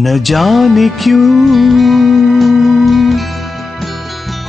न जाने क्यों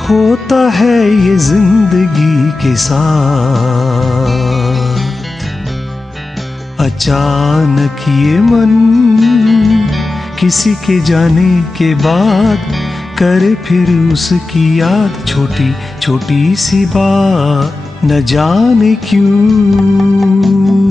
होता है ये ज़िंदगी के साथ। अचानक ये मन किसी के जाने के बाद करे फिर उसकी याद छोटी छोटी सी बात। न जाने क्यों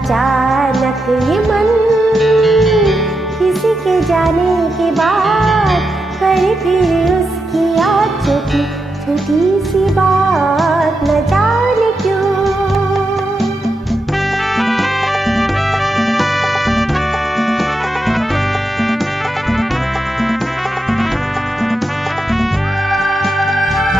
अचानक ये मन किसी के जाने के बाद कर फिर उसकी याद छोटी छोटी सी बात न जाने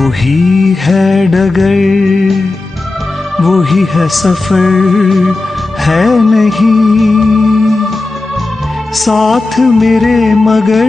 वही है डगर, वही है सफ़र, है नहीं। साथ मेरे मगर,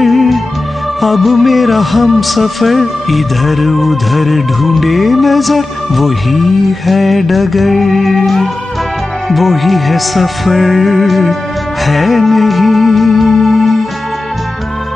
अब मेरा हम सफ़र, इधर उधर ढूंढे नज़र, वही है डगर, वही है सफ़र, है नहीं।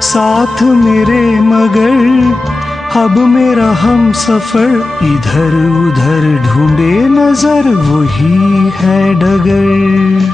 साथ मेरे मगर अब मेरा हम सफ़र इधर उधर ढूंढे नज़र, वही है डगर।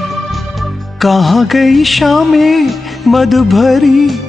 कहाँ गई शामें मद भरी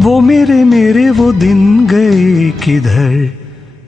वो मेरे मेरे, वो दिन गए किधर?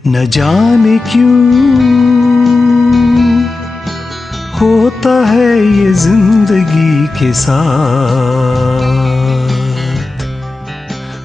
न जाने क्यों। होता है ये ज़िंदगी के साथ।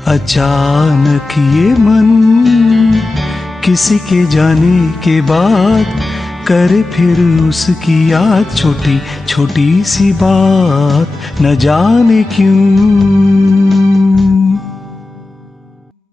अचानक ये मन किसी के जाने के बाद करे फिर उसकी याद, छोटी छोटी सी बात। न जाने क्यों।